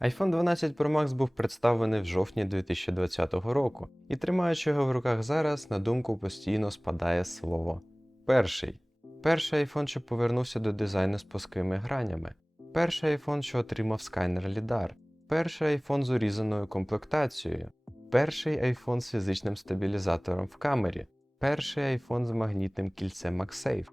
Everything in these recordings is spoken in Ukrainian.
iPhone 12 Pro Max був представлений в жовтні 2020 року, і тримаючи його в руках зараз, на думку постійно спадає слово перший. Перший iPhone, що повернувся до дизайну з плоскими гранями. Перший iPhone, що отримав сканер LiDAR. Перший iPhone з урізаною комплектацією. Перший iPhone з фізичним стабілізатором в камері. Перший iPhone з магнітним кільцем MagSafe.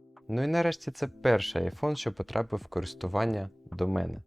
Ну і нарешті це перший iPhone, що потрапив в користування до мене.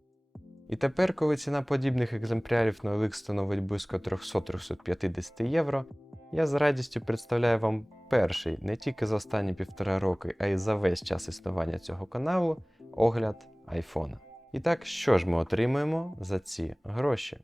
І тепер, коли ціна подібних екземплярів OLX становить близько 300-350 євро, я з радістю представляю вам перший не тільки за останні півтора роки, а й за весь час існування цього каналу огляд айфона. І так, що ж ми отримуємо за ці гроші?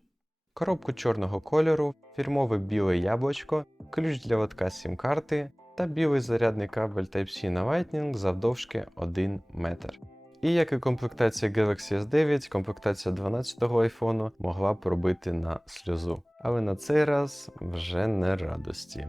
Коробку чорного кольору, фірмове біле яблучко, ключ для лотка сім-карти та білий зарядний кабель Type-C на Lightning завдовжки 1 метр. І як і комплектація Galaxy S9, комплектація 12-го iPhone могла б робити на сльозу. Але на цей раз вже не радості.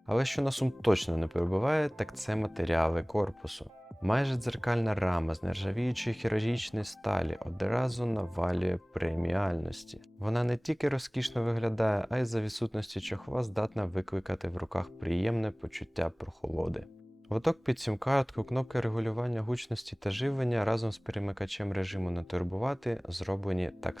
Але що на сум точно не перебуває, так це матеріали корпусу. Майже дзеркальна рама з нержавіючої хірургічної сталі одразу навалює преміальності. Вона не тільки розкішно виглядає, а й за відсутності чохла здатна викликати в руках приємне почуття прохолоди. Лоток під сім-картку, кнопки регулювання гучності та живлення разом з перемикачем режиму не турбувати зроблені так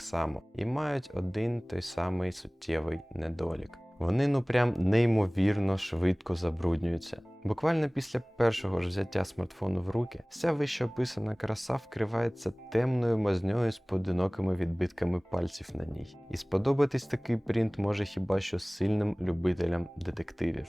само і мають один той самий суттєвий недолік. Вони ну прям неймовірно швидко забруднюються. Буквально після першого ж взяття смартфону в руки, вся вище описана краса вкривається темною мазньою з поодинокими відбитками пальців на ній. І сподобатись такий принт може хіба що сильним любителям детективів.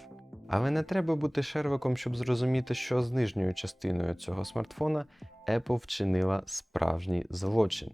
Але не треба бути Шерлоком, щоб зрозуміти, що з нижньою частиною цього смартфона Apple вчинила справжній злочин.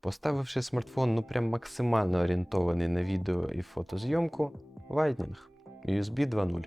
Поставивши смартфон ну прям максимально орієнтований на відео і фотозйомку, Lightning USB 2.0.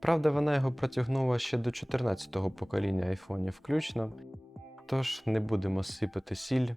Правда, вона його протягнула ще до 14-го покоління айфонів включно, тож не будемо сипати сіль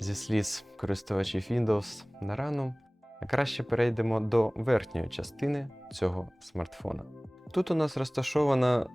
зі сліз користувачів Windows на рану, а краще перейдемо до верхньої частини цього смартфона. Тут у нас розташована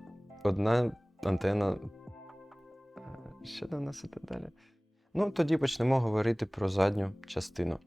одна антена. Е, Що до нас іде далі? Ну, тоді почнемо говорити про задню частину.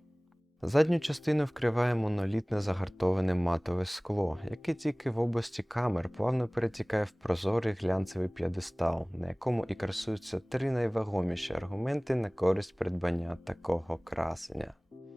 Задню частину вкриває монолітне загартоване матове скло, яке тільки в області камер плавно перетікає в прозорий глянцевий п'єдестал, на якому і красуються три найвагоміші аргументи на користь придбання такого красення.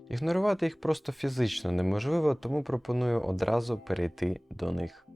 Ігнорувати їх просто фізично неможливо, тому пропоную одразу перейти до них.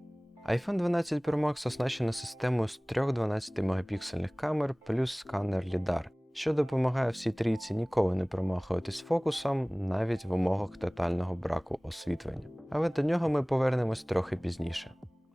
iPhone 12 Pro Max оснащено системою з трьох 12 мегапіксельних камер плюс сканер LiDAR, що допомагає всій трійці ніколи не промахуватись фокусом навіть в умовах тотального браку освітлення. Але до нього ми повернемось трохи пізніше.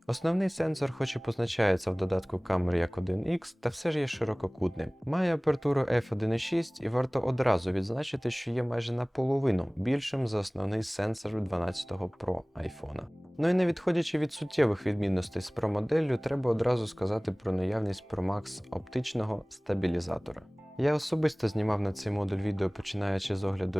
Основний сенсор, хоч і позначається в додатку камер як 1X, та все ж є ширококутним. Має апертуру f1.6 і варто одразу відзначити, що є майже наполовину більшим за основний сенсор 12-го Pro iPhone. Ну і не відходячи від суттєвих відмінностей з Pro моделлю, треба одразу сказати про наявність Pro Max оптичного стабілізатора. Я особисто знімав на цей модуль відео починаючи з огляду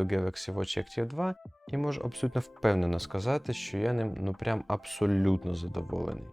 Galaxy Watch Active 2 і можу абсолютно впевнено сказати, що я ним ну прям абсолютно задоволений.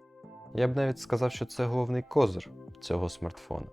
Я б навіть сказав, що це головний козир цього смартфона.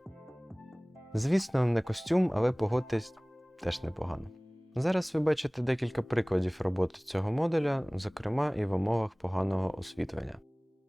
Звісно, не костюм, але погодьтесь теж непогано. Зараз ви бачите декілька прикладів роботи цього модуля, зокрема і в умовах поганого освітлення.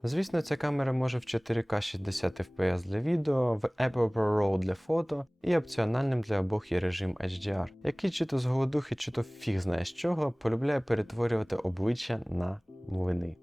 Звісно, ця камера може в 4К 60 FPS для відео, в Apple ProRAW для фото і опціональним для обох є режим HDR, який чи то з голодухи, чи то фіг знає з чого, полюбляє перетворювати обличчя на млини.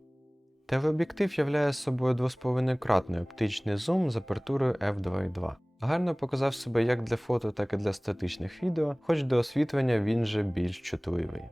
Телеоб'єктив являє собою 2,5-кратний оптичний зум з апертурою f2.2. Гарно показав себе як для фото, так і для статичних відео, хоч до освітлення він же більш чутливий.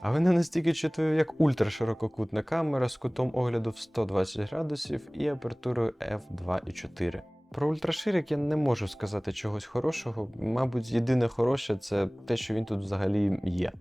Але не настільки чутливий, як ультраширококутна камера з кутом огляду в 120 градусів і апертурою f2.4. Про ультраширик я не можу сказати чогось хорошого, мабуть, єдине хороше це те, що він тут взагалі є.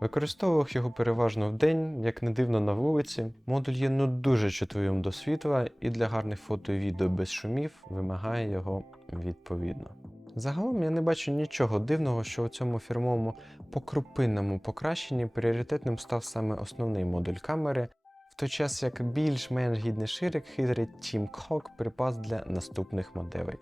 Використовував його переважно вдень, як не дивно на вулиці. Модуль є ну дуже чутливим до світла і для гарних фото і відео без шумів вимагає його відповідно. Загалом я не бачу нічого дивного, що у цьому фірмовому покрупинному покращенні пріоритетним став саме основний модуль камери, в той час як більш-менш гідний ширик хитрий Team Cock припас для наступних моделей.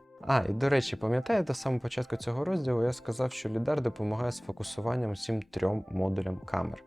А, і до речі, пам'ятаєте, з самого початку цього розділу я сказав, що лідар допомагає з фокусуванням всім трьом модулям камер.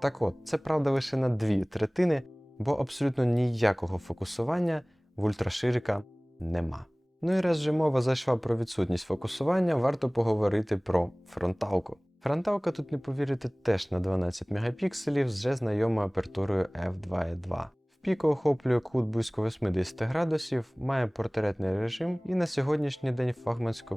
Так от, це правда лише на дві третини, бо абсолютно ніякого фокусування в ультраширика нема. Ну і раз же мова зайшла про відсутність фокусування, варто поговорити про фронталку. Фронталка тут не повірите теж на 12 мегапікселів з вже знайомою апертурою f2.2. В піку охоплює кут близько 80 градусів, має портретний режим і на сьогоднішній день флагмансько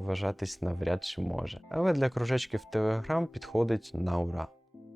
вважатись навряд чи може. Але для кружечків Telegram підходить на ура.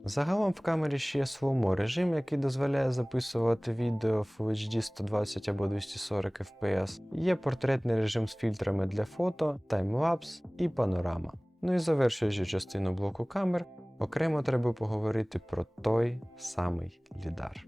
Загалом в камері ще є сломо режим, який дозволяє записувати відео в HD 120 або 240 FPS. Є портретний режим з фільтрами для фото, таймлапс і панорама. Ну і завершуючи частину блоку камер, окремо треба поговорити про той самий лідар.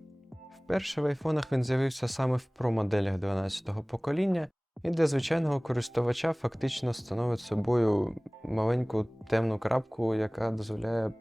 Вперше в айфонах він з'явився саме в Pro-моделях 12-го покоління, і для звичайного користувача фактично становить собою маленьку темну крапку, яка дозволяє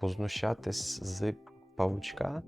познущатись з павучка.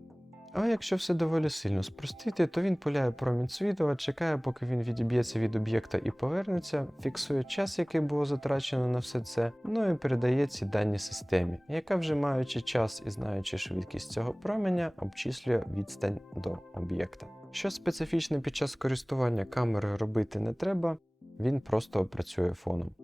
Але якщо все доволі сильно спростити, то він пуляє промінь світла, чекає, поки він відіб'ється від об'єкта і повернеться, фіксує час, який було затрачено на все це, ну і передає ці дані системі, яка вже маючи час і знаючи швидкість цього променя, обчислює відстань до об'єкта. Що специфічне під час користування камерою робити не треба, він просто працює фоном.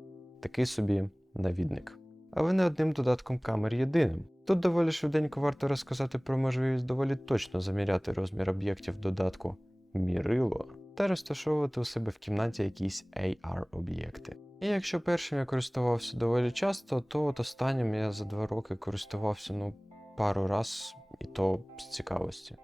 Такий собі навідник. Але не одним додатком камер єдиним. Тут доволі швиденько варто розказати про можливість доволі точно заміряти розмір об'єктів додатку мірило та розташовувати у себе в кімнаті якісь AR-об'єкти. І якщо першим я користувався доволі часто, то от останнім я за два роки користувався ну пару раз і то з цікавості.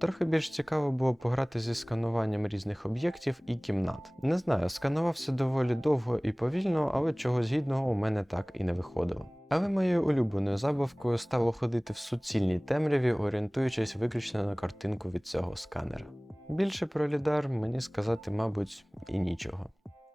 Трохи більш цікаво було пограти зі скануванням різних об'єктів і кімнат. Не знаю, сканувався доволі довго і повільно, але чогось гідного у мене так і не виходило. Але моєю улюбленою забавкою стало ходити в суцільній темряві, орієнтуючись виключно на картинку від цього сканера. Більше про лідар мені сказати, мабуть, і нічого.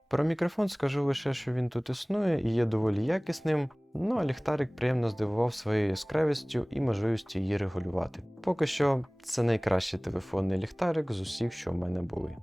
Про мікрофон скажу лише, що він тут існує і є доволі якісним, ну а ліхтарик приємно здивував своєю яскравістю і можливістю її регулювати. Поки що це найкращий телефонний ліхтарик з усіх, що в мене були.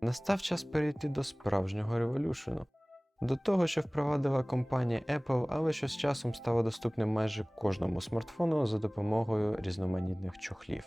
Настав час перейти до справжнього революшену. До того, що впровадила компанія Apple, але що з часом стало доступним майже кожному смартфону за допомогою різноманітних чохлів,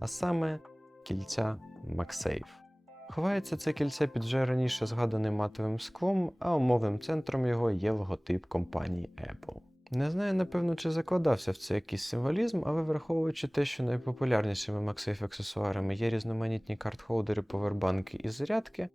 а саме кільця MagSafe. Ховається це кільце під вже раніше згаданим матовим склом, а умовним центром його є логотип компанії Apple. Не знаю, напевно, чи закладався в це якийсь символізм, але враховуючи те, що найпопулярнішими MagSafe аксесуарами є різноманітні картхолдери, повербанки і зарядки,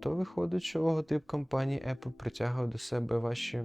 то виходить, що логотип компанії Apple притягує до себе ваші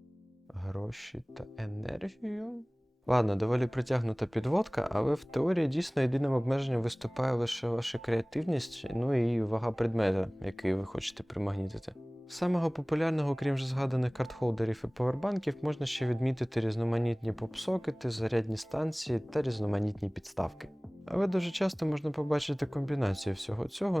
гроші та енергію. Ладно, доволі притягнута підводка, але в теорії дійсно єдиним обмеженням виступає лише ваша креативність, ну і вага предмета, який ви хочете примагнітити. Самого популярного, крім вже згаданих картхолдерів і повербанків, можна ще відмітити різноманітні попсокети, зарядні станції та різноманітні підставки. Але дуже часто можна побачити комбінацію всього цього,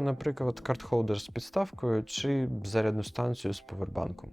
наприклад, картхолдер з підставкою чи зарядну станцію з повербанком.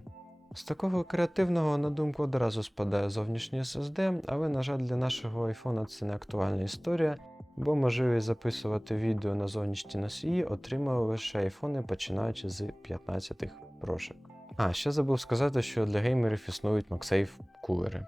З такого креативного, на думку, одразу спадає зовнішній SSD, але, на жаль, для нашого iPhone це не актуальна історія, бо можливість записувати відео на зовнішні носії отримали лише айфони, починаючи з 15-х прошок. А, ще забув сказати, що для геймерів існують MagSafe кулери.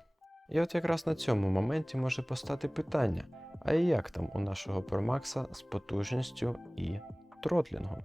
І от якраз на цьому моменті може постати питання: а як там у нашого Pro Max з потужністю і тротлінгом?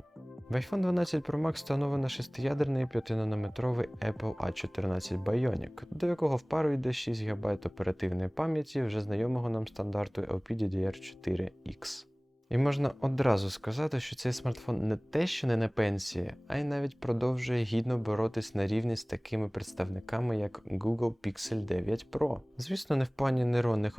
В iPhone 12 Pro Max встановлено 6-ядерний 5-нанометровий Apple A14 Bionic, до якого в пару йде 6 ГБ оперативної пам'яті вже знайомого нам стандарту LPDDR4X. І можна одразу сказати, що цей смартфон не те, що не на пенсії, а й навіть продовжує гідно боротись на рівні з такими представниками, як Google Pixel 9 Pro. Звісно, не в плані нейронних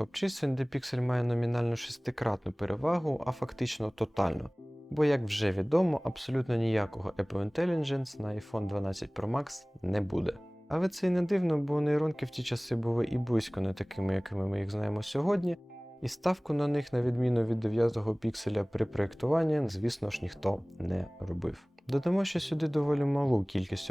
обчислень, де Pixel має номінальну шестикратну перевагу, а фактично тотальну. Бо, як вже відомо, абсолютно ніякого Apple Intelligence на iPhone 12 Pro Max не буде. Але це й не дивно, бо нейронки в ті часи були і близько не такими, якими ми їх знаємо сьогодні, і ставку на них, на відміну від 9-го пікселя при проєктуванні, звісно ж, ніхто не робив. Додамо ще сюди доволі малу кількість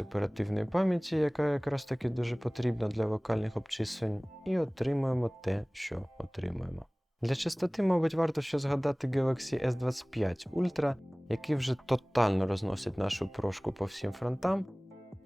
оперативної пам'яті, яка якраз таки дуже потрібна для локальних обчислень, і отримуємо те, що отримуємо. Для чистоти, мабуть, варто ще згадати Galaxy S25 Ultra, який вже тотально розносить нашу прошку по всім фронтам,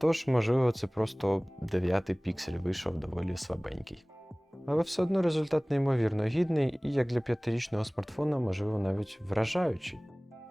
Тож, можливо, це просто дев'ятий піксель вийшов доволі слабенький. Але все одно результат неймовірно гідний і як для п'ятирічного смартфона, можливо, навіть вражаючий.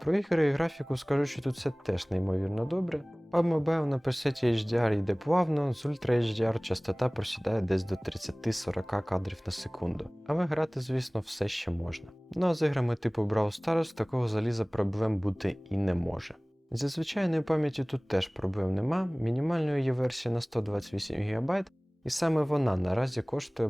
Про ігри і графіку скажу, що тут все теж неймовірно добре. PUBG Mobile на пресеті HDR йде плавно, з Ultra HDR частота просідає десь до 30-40 кадрів на секунду, але грати, звісно, все ще можна. Ну а з іграми типу Brawl Stars такого заліза проблем бути і не може. Зі звичайною пам'яттю тут теж проблем нема, мінімальною є версія на 128 ГБ, і саме вона наразі коштує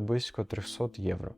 близько 300 євро.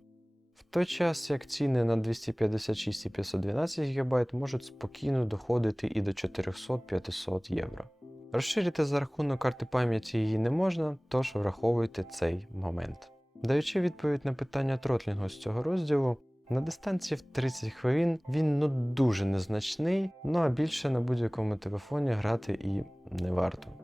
В той час як ціни на 256 і 512 ГБ можуть спокійно доходити і до 400-500 євро. Розширити за рахунок карти пам'яті її не можна, тож враховуйте цей момент. Даючи відповідь на питання тротлінгу з цього розділу, на дистанції в 30 хвилин він ну дуже незначний, ну а більше на будь-якому телефоні грати і не варто.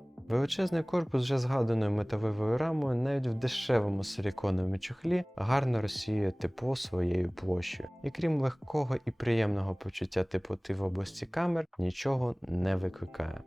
Величезний корпус вже згаданою металевою рамою навіть в дешевому силіконовому чохлі гарно розсіює тепло своєю площею, і крім легкого і приємного почуття теплоти в області камер, нічого не викликає.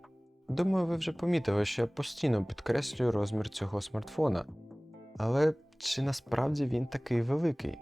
Думаю, ви вже помітили, що я постійно підкреслюю розмір цього смартфона. Але чи насправді він такий великий?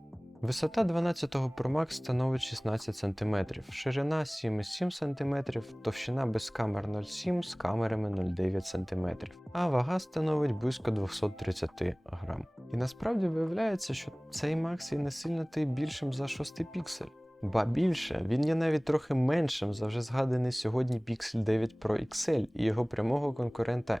Висота 12 Pro Max становить 16 см, ширина 7,7 см, товщина без камер 0,7 з камерами 0,9 см, а вага становить близько 230 грам. І насправді виявляється, що цей Max є не сильно та більшим за 6 піксель. Ба більше, він є навіть трохи меншим за вже згаданий сьогодні Pixel 9 Pro XL і його прямого конкурента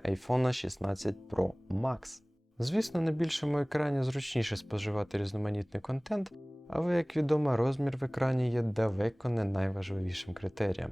iPhone 16 Pro Max. Звісно, на більшому екрані зручніше споживати різноманітний контент, але, як відомо, розмір в екрані є далеко не найважливішим критерієм.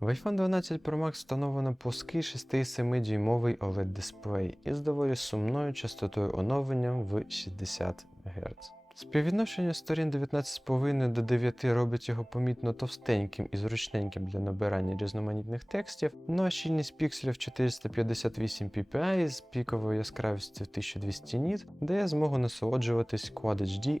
В iPhone 12 Pro Max встановлено плоский 6,7 дюймовий OLED дисплей із доволі сумною частотою оновлення в 60 Гц. Співвідношення сторін 19,5 до 9 робить його помітно товстеньким і зручненьким для набирання різноманітних текстів, ну а щільність пікселів 458 ppi з піковою яскравістю 1200 ніт дає змогу насолоджуватись Quad HD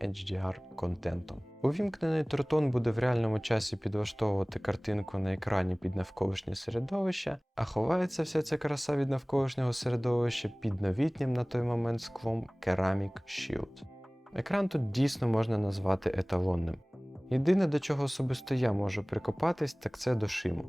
HDR контентом. Увімкнений Трутон буде в реальному часі підлаштовувати картинку на екрані під навколишнє середовище, а ховається вся ця краса від навколишнього середовища під новітнім на той момент склом Ceramic Shield. Екран тут дійсно можна назвати еталонним. Єдине, до чого особисто я можу прикопатись, так це до шиму.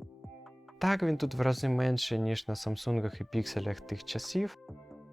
Так, він тут в рази менше, ніж на Samsung і пікселях тих часів,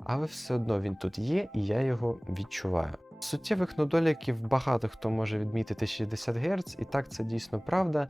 але все одно він тут є і я його відчуваю. Суттєвих недоліків багато хто може відмітити 60 Гц, і так це дійсно правда,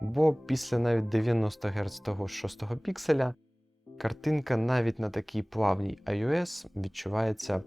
бо після навіть 90 Гц того 6 пікселя картинка навіть на такій плавній iOS відчувається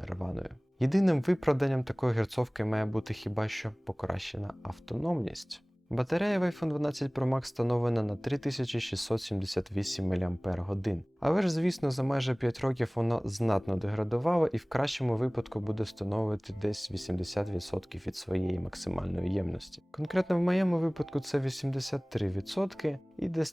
рваною. Єдиним виправданням такої герцовки має бути хіба що покращена автономність. Батарея в iPhone 12 Pro Max встановлена на 3678 мАч, але ж, звісно, за майже 5 років вона знатно деградувала і в кращому випадку буде встановити десь 80% від своєї максимальної ємності. Конкретно в моєму випадку це 83% і десь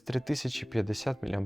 3050 мАч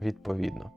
відповідно.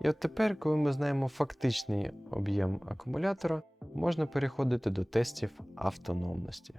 І от тепер, коли ми знаємо фактичний об'єм акумулятора, можна переходити до тестів автономності.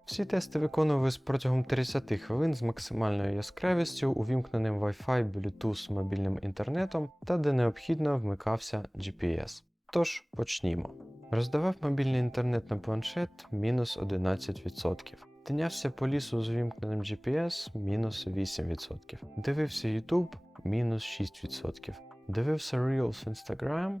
Всі тести виконувались протягом 30 хвилин з максимальною яскравістю, увімкненим Wi-Fi, Bluetooth мобільним інтернетом та де необхідно вмикався GPS. Тож почнімо. Роздавав мобільний інтернет на планшет мінус 11%. Тинявся по лісу з увімкненим GPS мінус 8%. Дивився YouTube мінус 6%. Дивився Reels в Instagram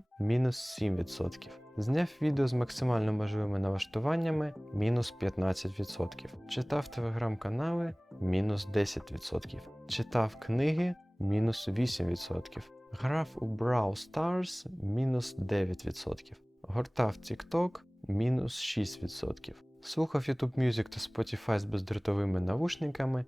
мінус 7%. Зняв відео з максимально можливими налаштуваннями мінус 15%. Читав телеграм-канали мінус 10%. Читав книги мінус 8%. Грав у Brawl Stars мінус 9%. Гортав TikTok мінус 6%. Слухав YouTube Music та Spotify з бездротовими навушниками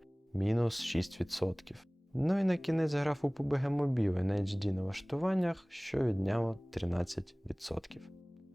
мінус 6%. Ну і на кінець грав у PUBG Mobile на HD налаштуваннях, що відняло 13%.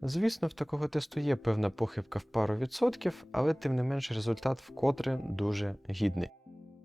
Звісно, в такого тесту є певна похибка в пару відсотків, але тим не менш результат вкотре дуже гідний.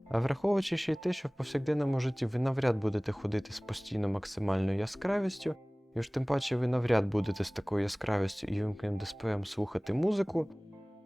А враховуючи ще й те, що в повсякденному житті ви навряд будете ходити з постійно максимальною яскравістю, і ж тим паче ви навряд будете з такою яскравістю і вимкненим дисплеєм слухати музику,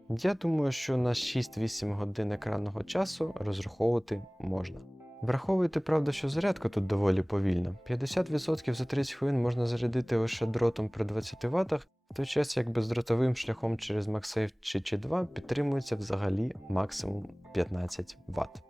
я думаю, що на 6-8 годин екранного часу розраховувати можна. Враховуйте, правда, що зарядка тут доволі повільна. 50% за 30 хвилин можна зарядити лише дротом при 20 Вт, в той час як бездротовим шляхом через MagSafe чи Qi2 підтримується взагалі максимум 15 Вт.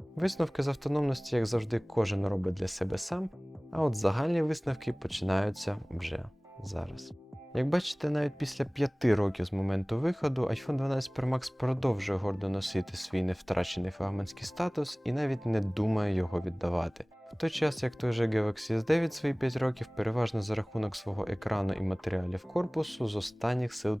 Висновки з автономності, як завжди, кожен робить для себе сам, а от загальні висновки починаються вже зараз. Як бачите, навіть після 5 років з моменту виходу iPhone 12 Pro Max продовжує гордо носити свій невтрачений флагманський статус і навіть не думає його віддавати. В той час як той же Galaxy S9 свої 5 років переважно за рахунок свого екрану і матеріалів корпусу з останніх сил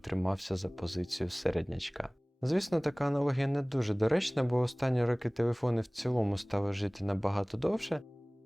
тримався за позицію середнячка. Звісно, така аналогія не дуже доречна, бо останні роки телефони в цілому стали жити набагато довше,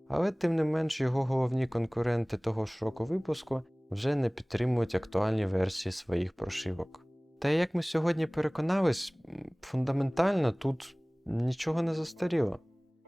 але тим не менш його головні конкуренти того ж року випуску вже не підтримують актуальні версії своїх прошивок. Та як ми сьогодні переконались, фундаментально тут нічого не застаріло.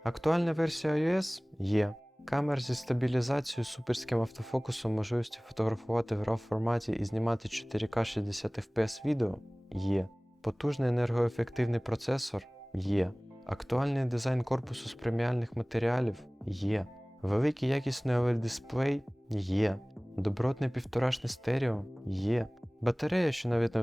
Актуальна версія iOS є. Камер зі стабілізацією, суперським автофокусом, можливістю фотографувати в RAW форматі і знімати 4К 60 FPS відео є. Потужний енергоефективний процесор є. Актуальний дизайн корпусу з преміальних матеріалів є. Великий якісний OLED-дисплей є. Добротне півторашне стерео є. Батарея, що навіть на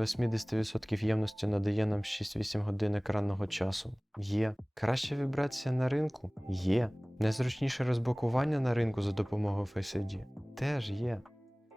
80% ємності надає нам 6-8 годин екранного часу, є. Краща вібрація на ринку є. Незручніше розблокування на ринку за допомогою Face ID теж є.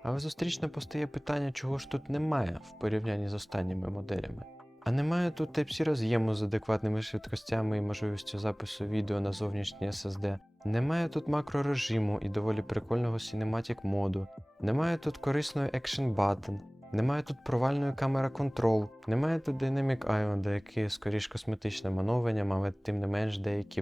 Але зустрічно постає питання, чого ж тут немає в порівнянні з останніми моделями. А немає тут Type-C роз'єму з адекватними швидкостями і можливістю запису відео на зовнішній SSD. Немає тут макрорежиму і доволі прикольного Cinematic моду. Немає тут корисної Action Button. Немає тут провальної камера Control, немає тут Dynamic Island, який скоріш косметичним оновленням, але тим не менш деякі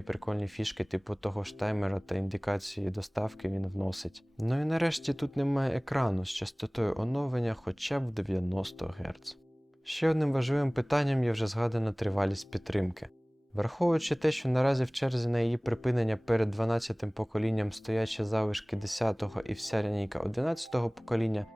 прикольні фішки, типу того ж таймера та індикації доставки він вносить. Ну і нарешті тут немає екрану з частотою оновлення хоча б в 90 Гц. Ще одним важливим питанням є вже згадана тривалість підтримки. Враховуючи те, що наразі в черзі на її припинення перед 12-тим поколінням стоять ще залишки 10-го і вся лінійка 11-го покоління,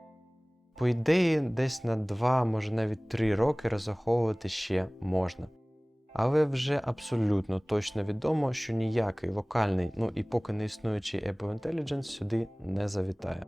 по ідеї, десь на 2, може навіть 3 роки розраховувати ще можна. Але вже абсолютно точно відомо, що ніякий локальний, ну і поки не існуючий Apple Intelligence сюди не завітає.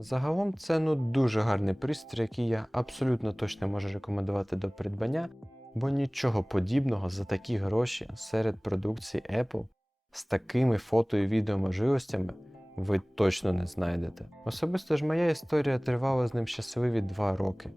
Загалом це ну дуже гарний пристрій, який я абсолютно точно можу рекомендувати до придбання, бо нічого подібного за такі гроші серед продукції Apple з такими фото і відео можливостями ви точно не знайдете. Особисто ж моя історія тривала з ним щасливі 2 роки.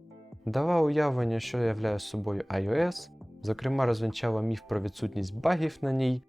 Дала уявлення, що являє собою iOS, зокрема розвінчала міф про відсутність багів на ній.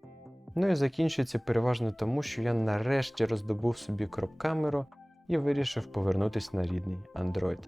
Ну і закінчується переважно тому, що я нарешті роздобув собі кроп-камеру і вирішив повернутися на рідний Android.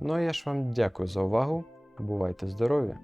Ну а я ж вам дякую за увагу, бувайте здорові!